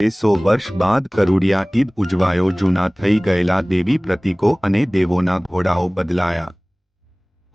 સો વર્ષ બાદ કરુડિયા ઈદ ઉજવાયો, જૂના થઈ ગયેલા દેવી પ્રતીકો અને દેવોના ઘોડાઓ બદલાયા.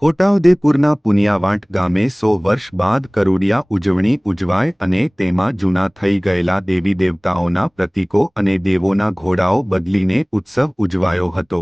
છોટાઉદેપુરના પુનિયાવાંટ ગામે સો વર્ષ બાદ કરુડિયા ઉજવણી ઉજવાય અને તેમાં જૂના થઈ ગયેલા દેવી દેવતાઓના પ્રતીકો અને દેવોના ઘોડાઓ બદલીને ઉત્સવ ઉજવાયો હતો.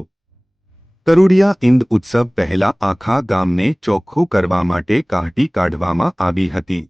કરુડિયા ઇંદ ઉત્સવ પહેલા આખા ગામને ચોખ્ખું કરવા માટે કાઢી કાઢવામાં આવી હતી.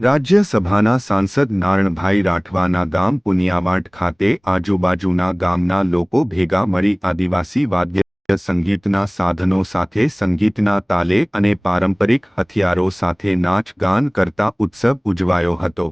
રાજ્યસભાના સાંસદ નારણભાઈ રાઠવાના ગામ પુનિયાવાટ ખાતે આજુબાજુના ગામના લોકો ભેગા મળી આદિવાસી વાદ્ય સંગીતના સાધનો સાથે સંગીતના તાલે અને પારંપરિક હથિયારો સાથે નાચ ગાન કરતા ઉત્સવ ઉજવાયો હતો.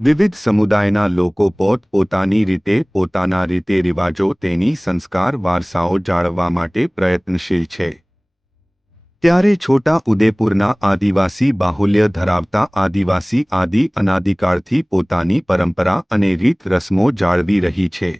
વિવિધ સમુદાયના લોકો પોત પોતાની રીતે પોતાના રીતે રિવાજો તેની સંસ્કાર વારસાઓ જાળવવા માટે પ્રયત્નશીલ છે. ત્યારે છોટા ઉદેપુરના આદિવાસી બાહુલ્ય ધરાવતા આદિવાસી આદિ અનાદિકાળથી પોતાની પરંપરા અને રીત રસમો જાળવી રહી છે.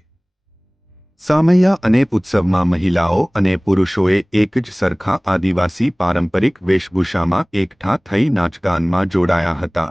સામૈયા અને ઉત્સવમાં મહિલાઓ અને પુરુષોએ એક જ સરખા આદિવાસી પારંપરિક વેશભૂષામાં એકઠા થઈ નાચગાનમાં જોડાયા હતા.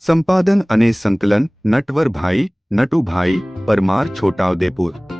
સંપાદન અને સંકલન, નટવરભાઈ, નટુભાઈ, પરમાર, છોટાઉદેપુર.